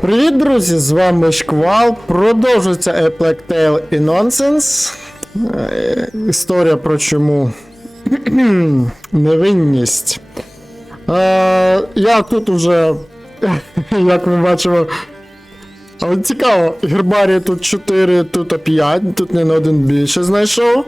Привіт, друзі! З вами Шквал. Продовжується A Plague Tale і Nonsense. Е, Історія про чому невинність. Е, я тут уже, як ми бачимо. Цікаво, гербарії тут 4, тут 5, тут не на один більше знайшов.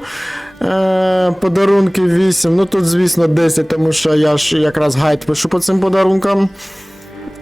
Е, подарунки 8, ну тут, звісно, 10, тому що я ж якраз гайд пишу по цим подарункам.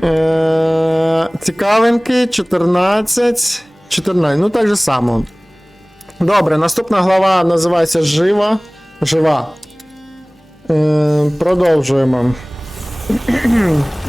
Е, цікавинки 14. 14. Ну так же само. Добре, наступна глава називається Жива. Жива. Е, продовжуємо.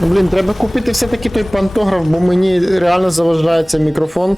Блін, треба купити все-таки той пантограф, бо мені реально заважається мікрофон.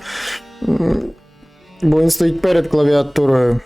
Бо він стоїть перед клавіатурою.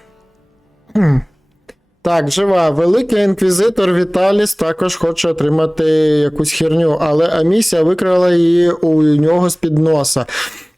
Так, жива. Великий інквізитор Віталіс також хоче отримати якусь херню, але Амісія викрала її у нього з-під носа.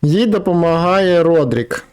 Їй допомагає Родрік.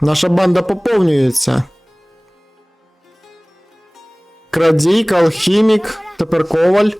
Наша банда поповнюється. Крадійка, алхімік, тепер коваль.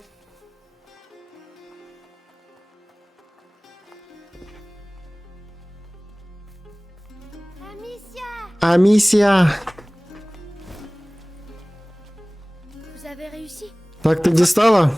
Avez réussi Так ти дістала?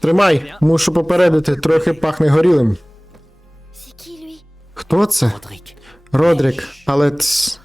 Тримай, мушу попередити, трохи пахне горілим. Хто це? Родрік, але тс,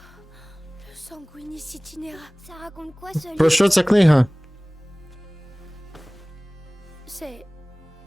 про що ця книга?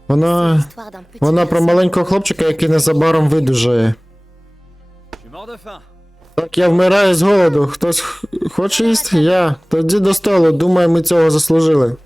Вона. Вона про маленького хлопчика, який незабаром видужає. Так я вмираю з голоду. Хтось хоче їсти? Я. Тоді до столу. Думаю, ми цього заслужили.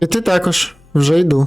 І ти також. Вже йду.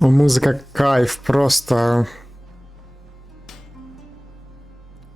О, музика кайф, просто.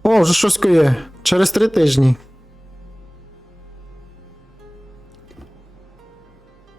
О, вже щось кує. Через три тижні.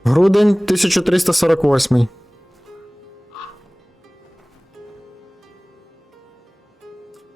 Грудень 1348.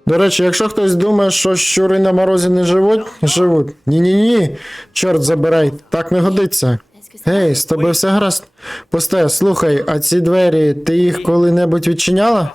До речі, якщо хтось думає, що щури на морозі не живуть, живуть. Ні-ні-ні. Чорт забирай, так не годиться. Гей, з тобою все гаразд? Посте, слухай, а ці двері, ти їх коли-небудь відчиняла?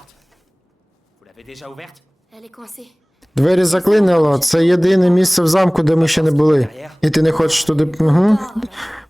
Двері заклинило, це єдине місце в замку, де ми ще не були. І ти не хочеш туди. Угу.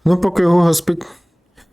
Ну, поки Гуго спить.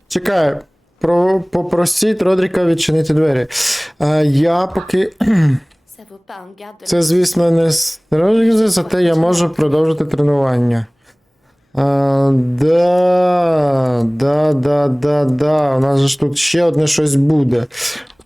Чекай, про, попросіть Родріка відчинити двері. А, я поки. Це, звісно, не Родрік, зате я можу продовжити тренування. А, да, да, да, да, да. У нас ж тут ще одне щось буде.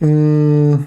М,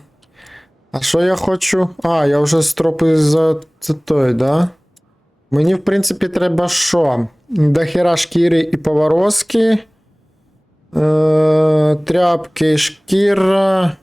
а що я хочу? А, я вже стропи за це да? Мені, в принципі, треба що? Дохера шкіри і поворозки. Е, тряпки, шкіра.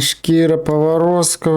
Шкіра, поворозка.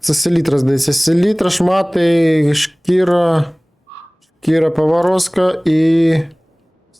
Це селітра, здається. Селітра, шмати, шкіра. Шкіра, поворозка і.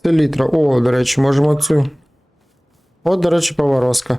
Селітра. О, до речі, можемо цю. О, до речі, поворозка.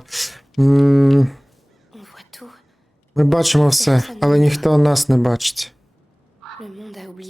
Ми бачимо все, але ніхто нас не бачить.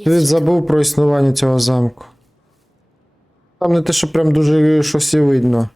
Світ забув про існування цього замку. Там не те, що прям дуже щось і видно.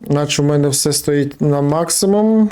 Наче у мене все стоїть на максимум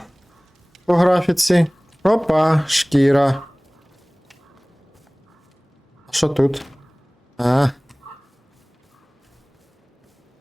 по графіці. Опа, шкіра. А що тут? А.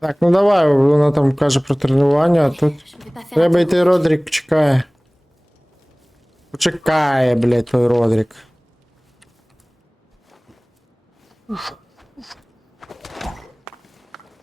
Так, ну давай, вона там каже про тренування, а тут. Треба йти Родрік чекає. Почекає, блядь, той Родрік.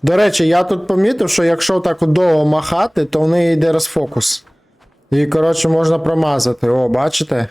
До речі, я тут помітив, що якщо так довго махати, то в неї йде розфокус. І, коротше, можна промазати. О, бачите?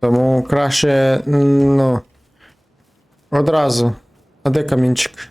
Тому краще, ну. Одразу. А де камінчик?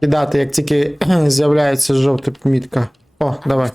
Кидати, як тільки з'являється жовта мітка. О, давай.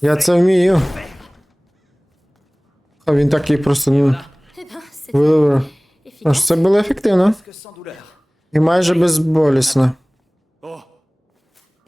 Я це вмію. А він такий просто ну, Eh виливав. Аж це було ефективно. І майже безболісно.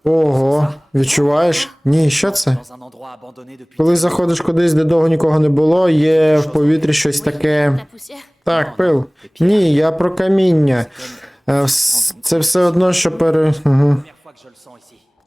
Ого, відчуваєш? Ні, що це? Коли заходиш кудись, де довго нікого не було, є в повітрі щось таке. Так, пил. Ні, я про каміння. Е, Це все одно, що пере. Угу.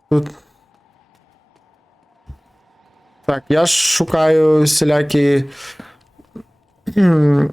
Тут. Так, я ж шукаю всілякі.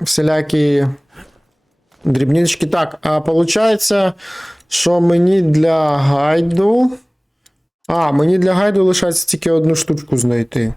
всілякі дрібнички. Так, а виходить, що мені для гайду. А, мені для гайду лишається тільки одну штучку знайти.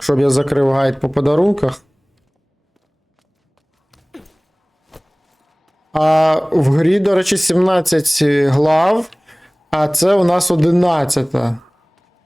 Щоб я закрив гайд по подарунках. А в грі, до речі, 17 глав, а це у нас 11.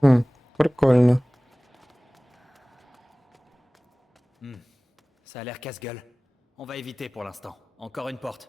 Хм, прикольно. Ça a l'air casse-gueule. On va éviter pour l'instant. Encore une porte.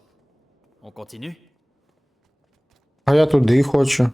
On continue А я туди хочу.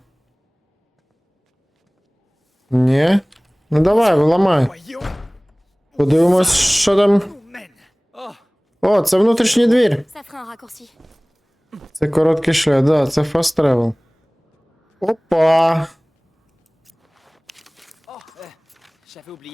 Ні? Ну давай, виламай. Подивимось, що там. О, це внутрішній двір. Це короткий шлях, да, це fast travel. Опа!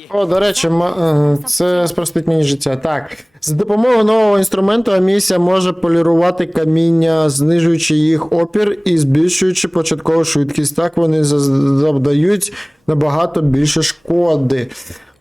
О, до речі, е, це спростить мені життя. Так. За допомогою нового інструменту Амісія може полірувати каміння, знижуючи їх опір і збільшуючи початкову швидкість. Так вони завдають набагато більше шкоди.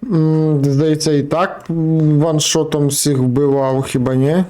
Здається, і так ваншотом всіх вбивав, хіба ні?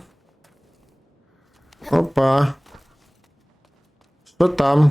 Опа. Що там?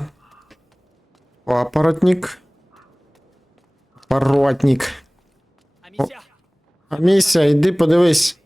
О, апаратник. Апаратник. Amicia Амісія, йди подивись.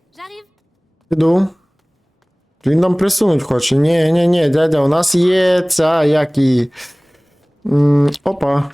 Іду. Він нам присунуть хоче. Ні, ні, ні, дядя, у нас є ця, як і. Опа.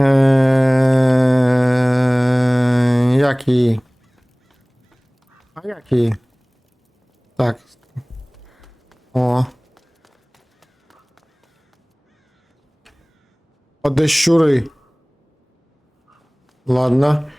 Е, Як її? А як її? Так. О. А де щури? Ладно.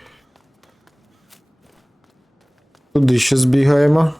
Туди ще збігаємо.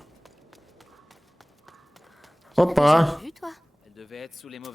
Опа.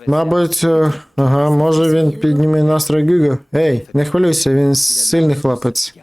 Мабуть, е, ага, може він підніме настрой Гюго. Ей, не хвилюйся, він сильний хлопець.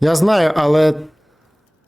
Я знаю, але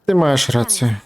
ти маєш рацію.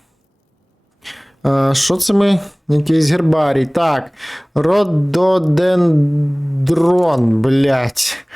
А, що це ми? Якийсь гербарій. Так. Рододендрон, блять.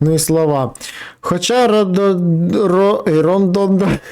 Ну і слова. Хоча родо,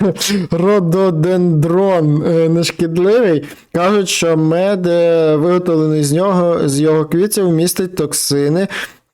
рододендрон е, не шкідливий, кажуть, що мед, е, виготовлений з нього, з його квітів, містить токсини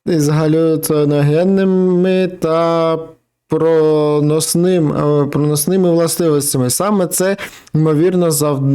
з галюциногенними та проносним, е, проносними властивостями. Саме це, ймовірно,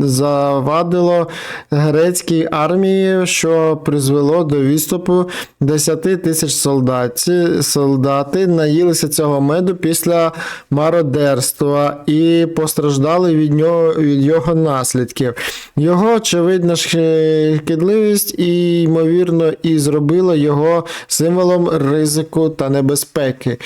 завадило грецькій армії, що призвело до відступу 10 тисяч солдатів. Солдати наїлися цього меду після мародерства і постраждали від нього від його наслідків. Його очевидна шкідливість і, ймовірно, і зробила його символом ризику та небезпеки.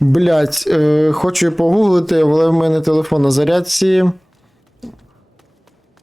Блять, е, хочу погуглити, але в мене телефон на зарядці.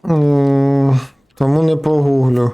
М, Тому не погуглю.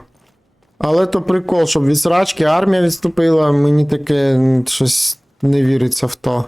Але то прикол, щоб від срачки армія відступила, мені таке щось не віриться в то.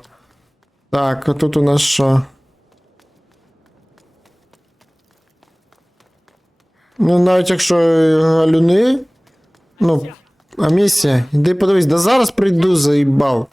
Так, а тут у нас що? Ну, навіть якщо галюни. Ну, а місія, іди подивись, да зараз прийду, заїбав.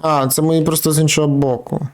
А, це мені просто з іншого боку.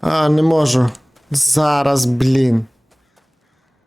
А, не можу. Зараз, блін.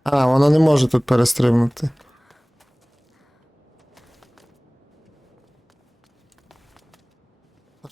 А, вона не може тут перестрибнути.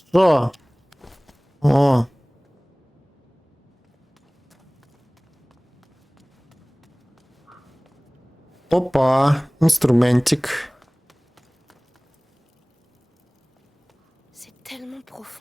Що? О. Опа, інструментик.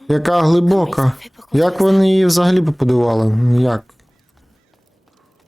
Яка глибока. Як вони її взагалі побудували? Як?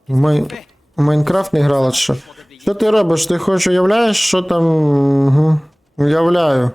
В Май... Майнкрафт не грала що? Що ти робиш? Ти хоч уявляєш, що там. Угу. Уявляю.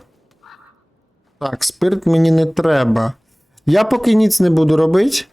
Так, спирт мені не треба. Я поки ніц не буду робити.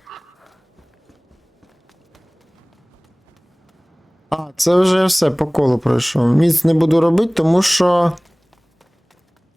А, це вже все по колу пройшов. Міць не буду робити, тому що.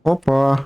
Опа.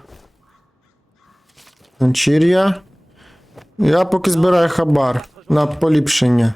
Ганчір'я. Я поки збираю хабар на поліпшення.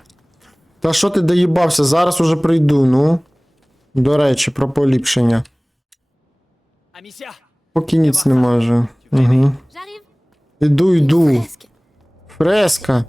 Та що ти доїбався? Зараз уже прийду, ну. До речі, про поліпшення. Поки ніц не можу. Угу. Іду, йду. Фреска.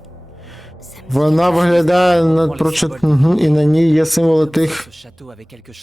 Вона виглядає на прочит... Угу. І на ній є символи тих.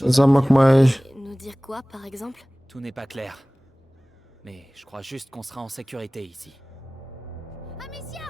Замок має. Mais je crois juste qu'on sera en sécurité ici. Amicia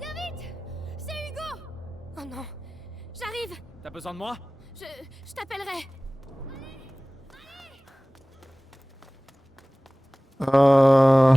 Viens vite C'est Hugo Oh non J'arrive T'as besoin de moi Je, je t'appellerai А...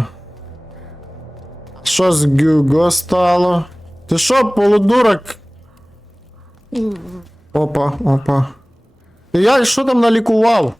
Що з Гюго стало? Ти що, полудурок? Опа, опа. Ти я що там налікував?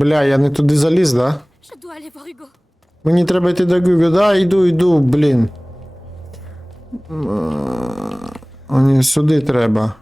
Бля, я не туди заліз, да? Мені треба йти до Гюго. Да, йду, йду, блін. А, ні, сюди треба.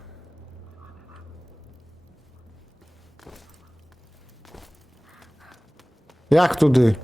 Як туди?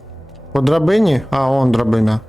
По драбині? А, он драбина.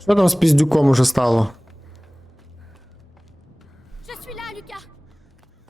Що там з піздюком уже стало?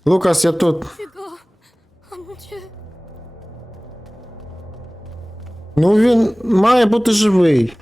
Лукас, я тут. Ну він має бути живий.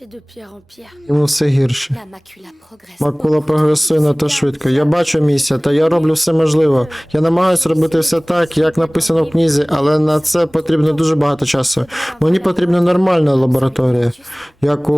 C'est de pierre en pierre. Йому все гірше. La macula progresse. Макула прогресує надто швидко. Я бачу місія, та я роблю все можливе. Я намагаюся робити все так, як написано в книзі, але на це потрібно дуже багато часу. Мені потрібна нормальна лабораторія. Як у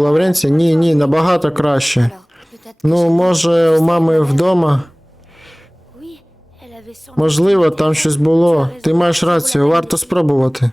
Лавренці? Ні, ні, набагато краще. Ну, може, у мами вдома. Oui, elle avait sûrement- Можливо, там щось було. Ти маєш рацію, варто спробувати.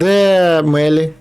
Де Мелі?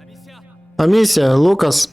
Amicia А місія, Лукас.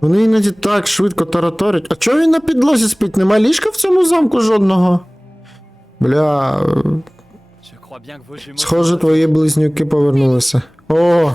Вони іноді так швидко тараторять. А чого він на підлозі спить? Нема ліжка в цьому замку жодного? Бля, схоже, твої близнюки повернулися. О,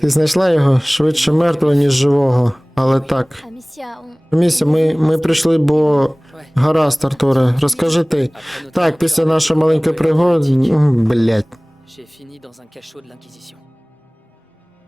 ти знайшла його швидше мертвого, ніж живого. Але так. Amicia, on... Місія, ми, ми прийшли, бо. Гаразд, Артуре, розкажи ти. Так, після нашої маленької пригоди. М, Блять. J'ai fini dans un cachot de l'Inquisition.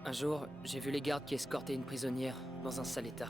Un jour, j'ai vu les gardes qui escortaient une prisonnière dans un sale état.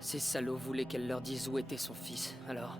Ces salauds voulaient qu'elle leur dise où était son fils, alors.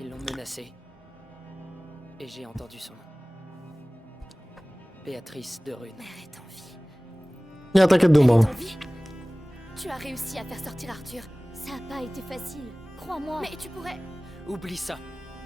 Ils l'ont menacée. Et j'ai entendu son nom. Béatrice de Rune. Mère est en vie. Я так і Elle думав. est en vie Tu as réussi à faire sortir Arthur. Ça a pas été facile, crois-moi. Mais tu pourrais... Oublie ça.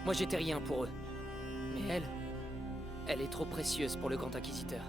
Moi j'étais rien pour eux. Mais elle, elle est trop précieuse pour le grand inquisiteur.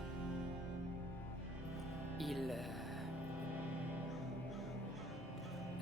Il euh,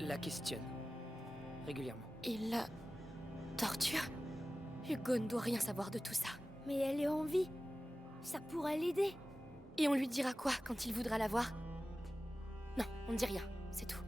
la questionne régulièrement. Il la torture Hugo ne doit rien savoir de tout ça. Mais elle est en vie. Ça pourrait l'aider. Et on lui dira quoi quand il voudra la voir Non, on ne dit rien, c'est tout.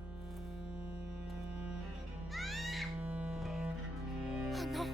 Oh non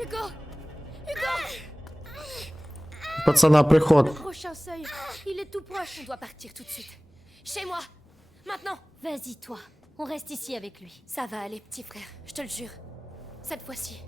Hugo Hugo Пацана, приход. Le prochain seuil, il est tout proche. On doit partir tout de suite. Chez moi Maintenant Vas-y, toi. On reste ici avec lui. Ça va aller, petit frère, je te le jure. Cette fois-ci,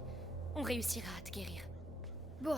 on réussira à te guérir. Bon,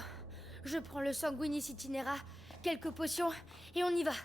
je prends le sanguinis itinera, quelques potions, et on y va.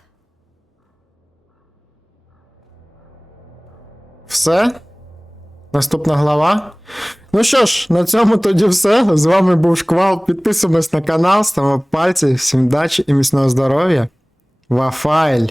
Все? Наступна глава. Ну що ж, на цьому тоді все. З вами був Шквал. Підписуємось на канал, ставимо пальці. Всім дачі і міцного здоров'я. Вафайль!